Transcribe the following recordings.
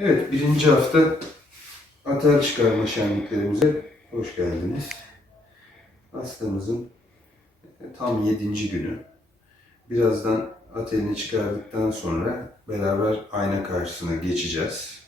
Evet, birinci hafta atar çıkarma şenliklerimize hoş geldiniz. Hastamızın tam yedinci günü. Birazdan atelini çıkardıktan sonra beraber ayna karşısına geçeceğiz.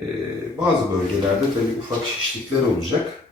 Ee, bazı bölgelerde tabii ufak şişlikler olacak.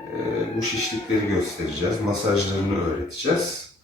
Ee, bu şişlikleri göstereceğiz, masajlarını öğreteceğiz.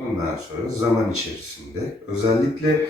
Ondan sonra zaman içerisinde özellikle e,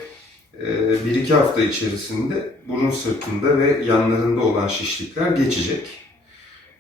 bir iki hafta içerisinde burun sırtında ve yanlarında olan şişlikler geçecek.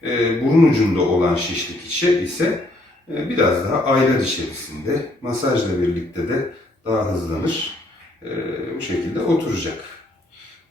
E, burun ucunda olan şişlik ise e, biraz daha aylar içerisinde masajla birlikte de daha hızlanır. E, bu şekilde oturacak.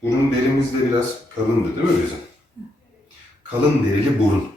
Burun derimiz de biraz kalındı değil mi bizim? Kalın derili burun.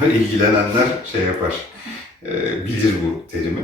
İlgilenenler şey yapar, e, bilir bu terimi.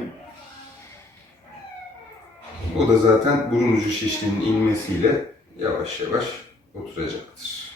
O da zaten burun ucu şişliğinin inmesiyle yavaş yavaş oturacaktır.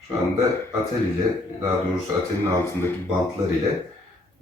Şu anda atel ile, daha doğrusu atelin altındaki bantlar ile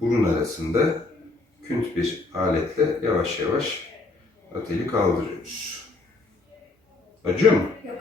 burun arasında künt bir aletle yavaş yavaş ateli kaldırıyoruz. Acıyor mu? Yok.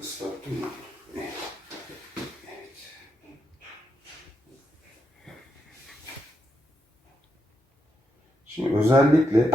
Islattın mı? Evet. Şimdi özellikle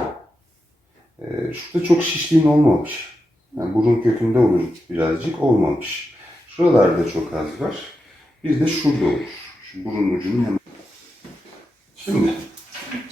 e, şurada çok şişliğin olmamış. Yani burun kökünde olur birazcık olmamış. Şuralarda çok az var. Bir de şurada olur. Şu burun ucunun yanında. Şimdi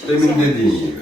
demin dediğim gibi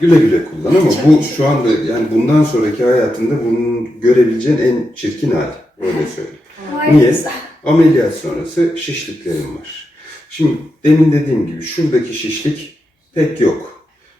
güle güle kullan ama bu şu anda yani bundan sonraki hayatında bunun görebileceğin en çirkin hali. Öyle söyleyeyim. Niye? Ameliyat sonrası şişliklerim var. Şimdi demin dediğim gibi şuradaki şişlik pek yok.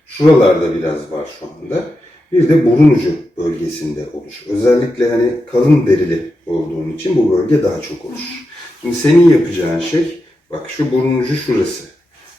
Şuralarda biraz var şu anda. Bir de burun ucu bölgesinde olur. Özellikle hani kalın derili olduğun için bu bölge daha çok olur. Şimdi senin yapacağın şey bak şu burun ucu şurası.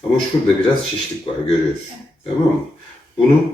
Ama şurada biraz şişlik var görüyorsun. Tamam mı? Bunu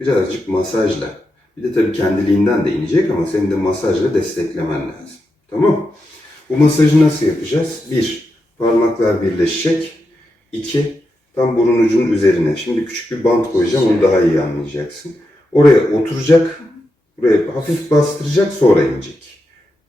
birazcık masajla bir de tabii kendiliğinden de inecek ama senin de masajla desteklemen lazım. Tamam mı? Bu masajı nasıl yapacağız? Bir, parmaklar birleşecek. İki, tam burun ucunun üzerine. Şimdi küçük bir bant koyacağım, onu daha iyi anlayacaksın. Oraya oturacak, buraya hafif bastıracak, sonra inecek.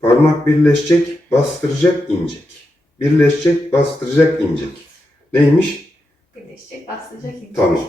Parmak birleşecek, bastıracak, inecek. Birleşecek, bastıracak, inecek. Neymiş? Birleşecek, bastıracak. inecek. Tamam.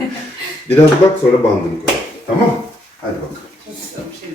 Biraz bak sonra bandını koy. Tamam? Hadi bakalım. Çok güzel bir şey.